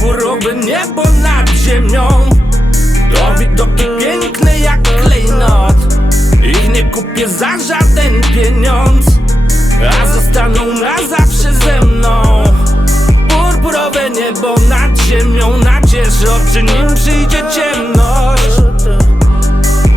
Purpurowe niebo nad ziemią Robi doki piękne Nacieszy oczy nim przyjdzie ciemność.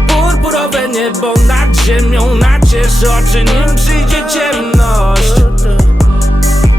Purpurowe niebo nad ziemią Nacieszy oczy nim przyjdzie ciemność.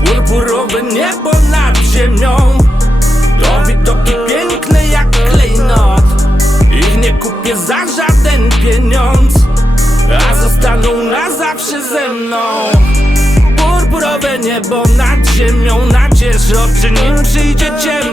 Purpurowe niebo nad ziemią Robi doki piękne jak klejnot Ich nie kupię za żaden pieniądz A zostaną na zawsze ze mną. Purpurowe niebo nad ziemią Nacieszy oczy nim przyjdzie ciemność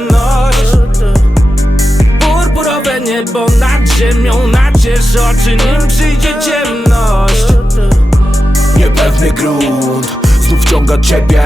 Nacieszy oczy nim przyjdzie ciemność. Niepewny grunt Znów wciąga ciebie.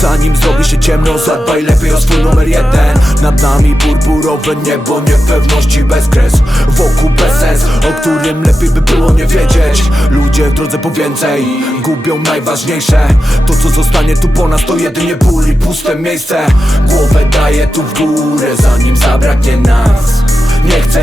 Zanim zrobi się ciemno Zadbaj lepiej o swój numer jeden. Nad nami purpurowe niebo Niepewności bez kres. Wokół bezsens O którym lepiej by było nie wiedzieć. Ludzie w drodze po więcej Gubią najważniejsze. To co zostanie tu po nas To jedynie ból i puste miejsce. Głowę daję tu w górę Zanim zabraknie nas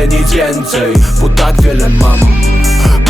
Nic więcej Bo tak wiele mam.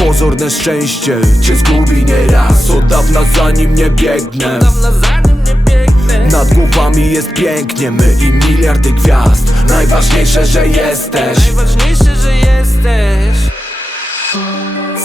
Pozorne szczęście cię zgubi nieraz. Od dawna za nim nie biegnę. Dawno za nim nie biegnę. Nad głowami jest pięknie, my i miliardy gwiazd. Najważniejsze, że jesteś. Najważniejsze, że jesteś.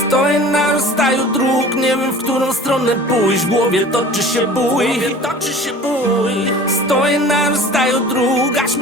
Stoję na rozstaju dróg Nie wiem w którą stronę pójść. W głowie toczy się bój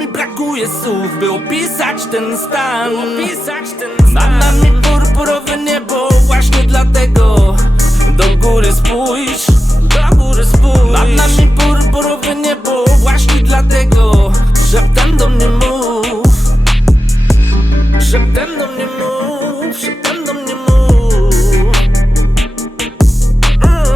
mi brakuje słów By opisać ten stan. Opisać ten stan. Nad nami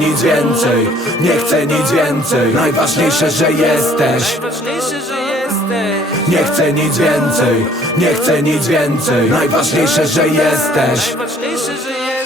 nic więcej, nie chcę nic więcej. Najważniejsze, że jesteś. Najważniejsze, że jesteś. Nie chcę nic więcej, nie chcę nic więcej. Najważniejsze, że jesteś. Najważniejsze, że jesteś.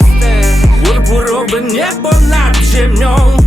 Purpurowe niebo nad ziemią.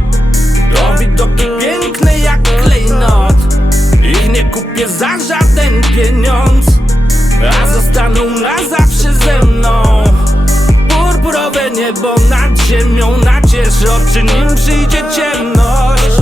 Robi doki piękne jak klejnot Ich nie kupię za żaden pieniądz A zostaną na zawsze ze mną. Purpurowe niebo nad ziemią Nacieszy oczy nim przyjdzie ciemność.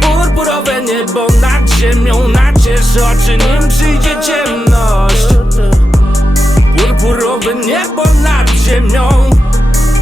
Purpurowe niebo nad ziemią Nacieszy oczy nim przyjdzie ciemność. Purpurowe niebo nad ziemią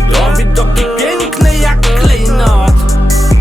Robi doki piękne jak klejnot.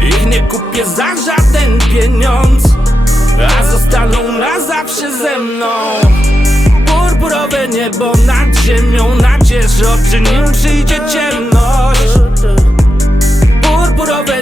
Ich nie kupię za żaden pieniądz A zostaną na zawsze ze mną. Purpurowe niebo nad ziemią Nacieszy oczy nim przyjdzie ciemność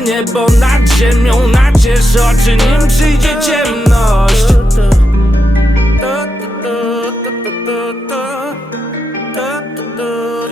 niebo nad ziemią Nacieszy oczy nim przyjdzie ciemność.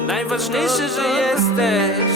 Najważniejsze, że jesteś.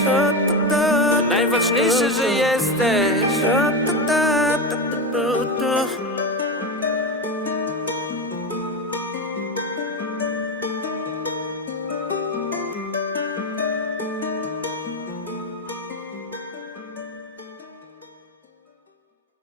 Najważniejsze, że jesteś